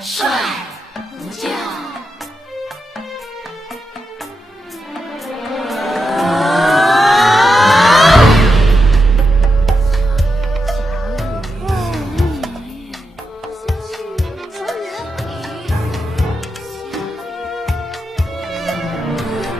甩不掉。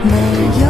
没有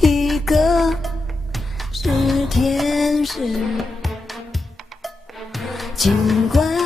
一个是天使，尽管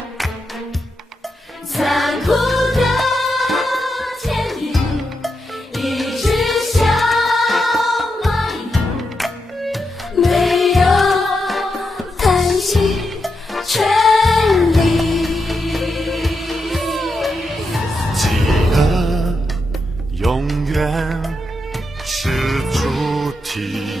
是主题，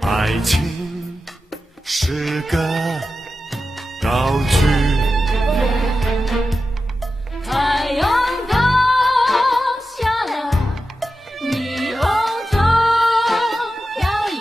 爱情是个道具。太阳高下了，霓虹中飘逸，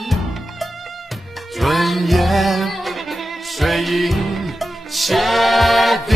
尊严、水银、血滴。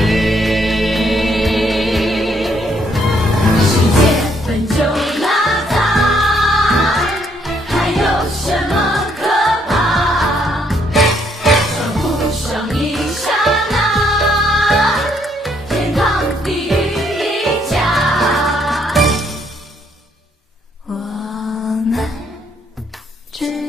世界本就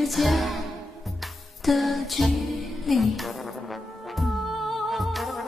间的距离，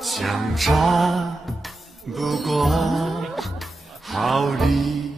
相差不过毫厘。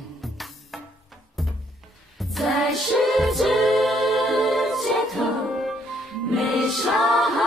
在十字街头，没啥好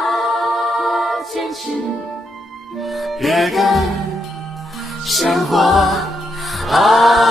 坚持。别跟生活傲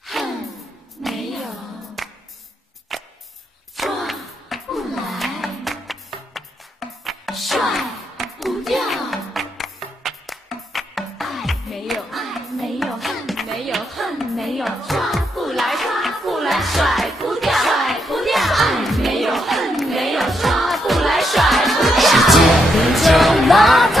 没有，抓不来，抓不来，甩不掉，甩不掉。爱没有，恨没有，抓不来，甩不掉。世界本就邋遢。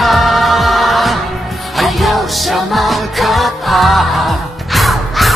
还有什么可怕？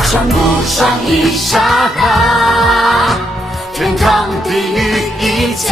双不双一刹那，天堂地狱一家。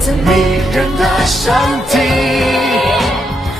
最迷人的身体，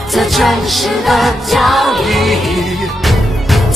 最真实的交易，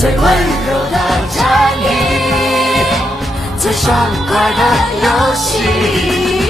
最温柔的战役，最爽快的游戏。